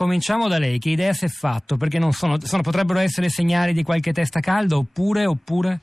Cominciamo da lei, che idea si è fatto? Perché non sono, sono, potrebbero essere segnali di qualche testa calda oppure, oppure?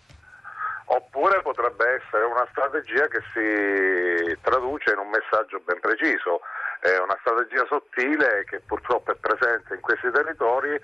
Oppure potrebbe essere una strategia che si traduce in un messaggio ben preciso, è una strategia sottile che purtroppo è presente in questi territori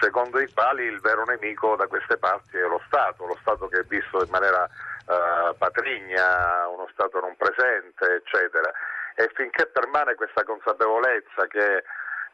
secondo i quali il vero nemico da queste parti è lo Stato, lo Stato che è visto in maniera uh, patrigna, uno Stato non presente, eccetera. E finché permane questa consapevolezza che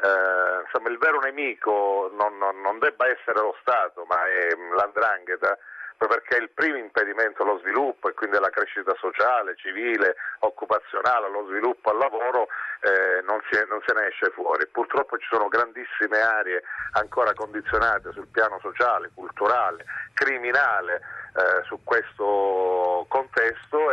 eh, insomma, il vero nemico non, non, non, debba essere lo Stato, ma è l'andrangheta, perché è il primo impedimento allo sviluppo e quindi alla crescita sociale, civile, occupazionale, allo sviluppo, al lavoro, eh, non, si, non, se ne esce fuori. Purtroppo ci sono grandissime aree ancora condizionate sul piano sociale, culturale, criminale eh, su questo contesto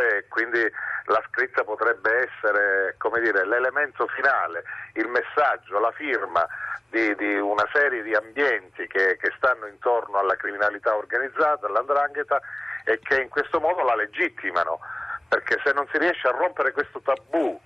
e quindi la scritta potrebbe essere dire, l'elemento finale, il messaggio, la firma di, di una serie di ambienti che, che, stanno intorno alla criminalità organizzata, all'andrangheta e che in questo modo la legittimano, perché se non si riesce a rompere questo tabù,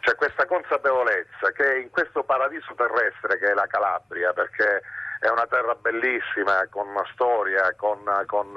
c'è questa consapevolezza che in questo paradiso terrestre che è la Calabria, perché è una terra bellissima, con una storia, con, con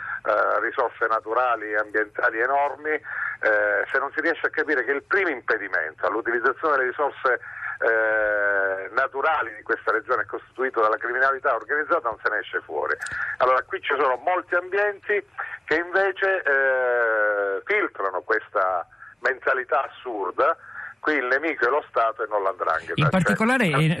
eh, risorse naturali e ambientali enormi, eh, se non si riesce a capire che il primo impedimento all'utilizzazione delle risorse eh, naturali di questa regione è costituito dalla criminalità organizzata non se ne esce fuori. Allora qui ci sono molti ambienti che invece eh, filtrano questa mentalità assurda qui il nemico è lo Stato e non l'andrangheta. In particolare, cioè...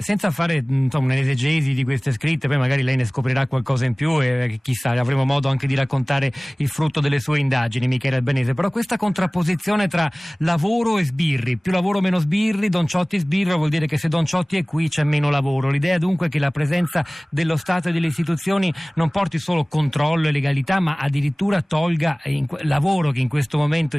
senza fare insomma, un'esegesi di queste scritte, poi magari lei ne scoprirà qualcosa in più e chissà, avremo modo anche di raccontare il frutto delle sue indagini, Michele Albanese, però questa contrapposizione tra lavoro e sbirri, più lavoro meno sbirri, Don Ciotti sbirro vuol dire che se Don Ciotti è qui c'è meno lavoro. L'idea dunque è che la presenza dello Stato e delle istituzioni non porti solo controllo e legalità, ma addirittura tolga lavoro che in questo momento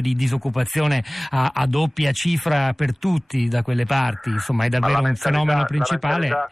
di disoccupazione a, a doppia cifra per tutti da quelle parti, insomma è davvero un fenomeno principale. La mentalità,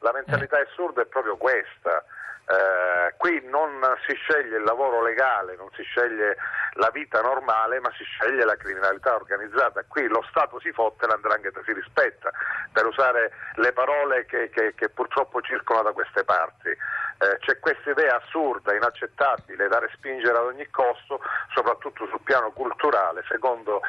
la mentalità eh. assurda è proprio questa. Eh, qui non si sceglie il lavoro legale, non si sceglie la vita normale, ma si sceglie la criminalità organizzata. Qui lo Stato si fotte e l'andrangheta si rispetta, per usare le parole che, che, che purtroppo circolano da queste parti. Eh, c'è questa idea assurda, inaccettabile, da respingere ad ogni costo, soprattutto sul piano culturale, secondo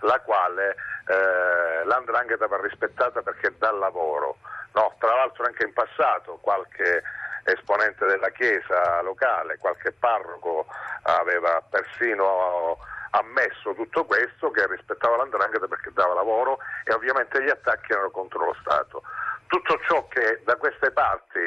la quale eh, l'andrangheta va rispettata perché dà lavoro. No, tra l'altro anche in passato qualche esponente della Chiesa locale, qualche parroco aveva persino ammesso tutto questo, che rispettava l'andrangheta perché dava lavoro e ovviamente gli attacchi erano contro lo Stato. Tutto ciò che da queste parti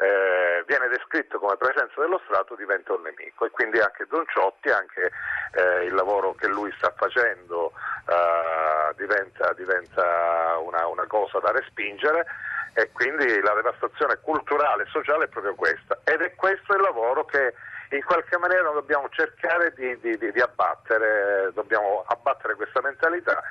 eh, viene descritto come presenza dello Stato diventa un nemico. E quindi anche Don Ciotti, anche eh, il lavoro che lui sta facendo eh, diventa, diventa una, una cosa da respingere. E quindi la devastazione culturale e sociale è proprio questa. Ed è questo il lavoro che in qualche maniera dobbiamo cercare di, di, di, di abbattere, dobbiamo abbattere questa mentalità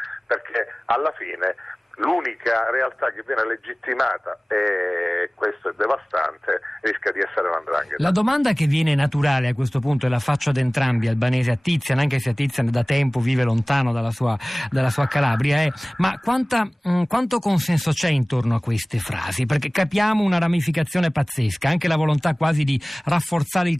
perché alla fine l'unica realtà che viene legittimata e questo è devastante rischia di essere l'andrangheta. La domanda che viene naturale a questo punto e la faccio ad entrambi, Albanese a Tizian, anche se a Tizian da tempo vive lontano dalla sua, dalla sua Calabria, è ma quanta, mh, mm, quanto consenso c'è intorno a queste frasi? Perché capiamo una ramificazione pazzesca, anche la volontà quasi di rafforzare il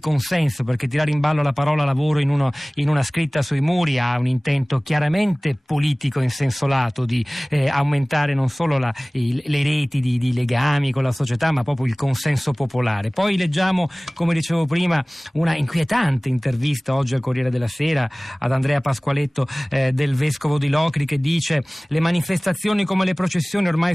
consenso, perché tirare in ballo la parola lavoro in, uno, in una scritta sui muri ha un intento chiaramente politico in senso lato di eh, aumentare non solo la, il, le reti di, di, legami con la società, ma proprio il consenso popolare. Poi leggiamo, come dicevo prima, una inquietante intervista oggi al Corriere della Sera ad Andrea Pasqualetto eh, del Vescovo di Locri che dice le manifestazioni come le processioni ormai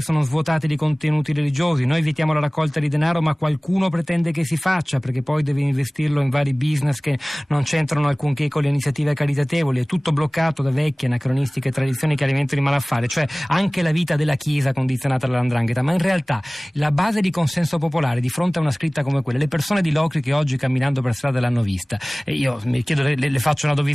sono svuotate di contenuti religiosi, noi evitiamo la raccolta di denaro ma qualcuno pretende che si faccia perché poi deve investirlo in vari business che non c'entrano alcunché con le iniziative caritatevoli, è tutto bloccato da vecchie anacronistiche tradizioni che alimentano il malaffare, cioè anche la vita della Chiesa condizionata dall'andrangheta, ma in realtà la base di consenso popolare di fronte a una scritta come quella, le persone di Locri che oggi camminando per strada l'hanno vista, e io mi chiedo, le, le faccio una, vi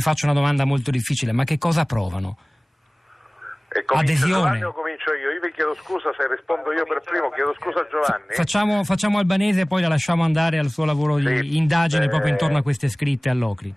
faccio una domanda molto difficile, ma che cosa provano? Adesione. Giovanni o comincio io? Io vi chiedo scusa se rispondo io per primo, chiedo scusa a Giovanni. Facciamo, facciamo Albanese e poi la lasciamo andare al suo lavoro di sì, indagine eh, proprio intorno a queste scritte all'Ocri.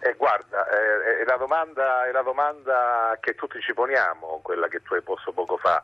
Eh, guarda, eh, è, la domanda, è, la domanda, che tutti ci poniamo, quella che tu hai posto poco fa.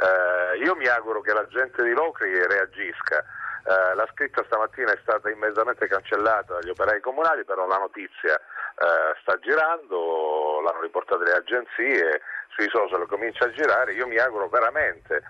Eh, io mi auguro che la gente di Locri reagisca. Eh, la scritta stamattina è stata immediatamente cancellata dagli operai comunali, però la notizia eh, sta girando, l'hanno riportata le agenzie, sui social comincia a girare. Io mi auguro veramente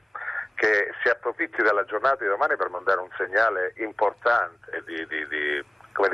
che si approfitti della giornata di domani per mandare un segnale importante di, di, di,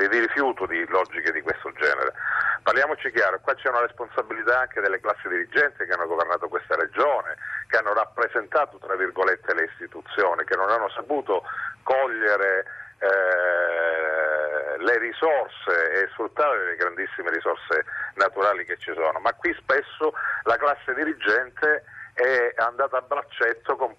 di rifiuto di logiche di questo genere. Parliamoci chiaro, qua c'è una responsabilità anche delle classi dirigenti che hanno governato questa regione, che hanno rappresentato tra virgolette le istituzioni, che non hanno saputo cogliere eh, le risorse e sfruttare le grandissime risorse naturali che ci sono, ma qui spesso la classe dirigente è andata a braccetto con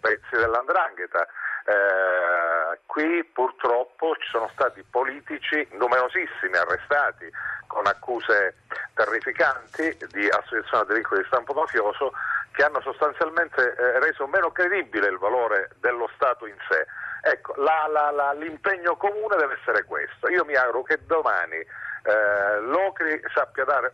pezzi dell'andrangheta. Eh, qui purtroppo ci sono stati politici numerosissimi arrestati con accuse terrificanti di associazione a delinquere di stampo mafioso che hanno sostanzialmente eh, reso meno credibile il valore dello Stato in sé. Ecco, la, la, la, l'impegno comune deve essere questo. Io mi auguro che domani eh, l'Ocri sappia dare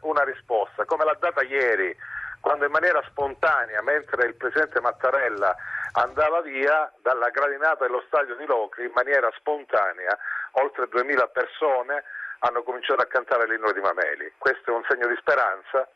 una risposta, come l'ha data ieri, quando in maniera spontanea, mentre il Presidente Mattarella andava via dalla gradinata dello stadio di Locri, in maniera spontanea, oltre 2000 persone hanno cominciato a cantare l'inno di Mameli. Questo è un segno di speranza,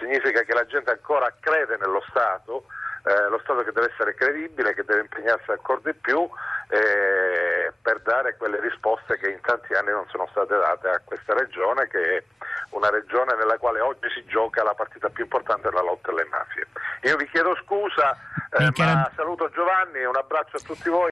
significa che la gente ancora crede nello Stato, eh, lo Stato che deve essere credibile, che deve impegnarsi ancora di più eh, per dare quelle risposte che in tanti anni non sono state date a questa regione, che è una regione nella quale oggi si gioca la partita più importante della lotta alle mafie. Io vi chiedo scusa, eh, ma saluto Giovanni e un abbraccio a tutti voi.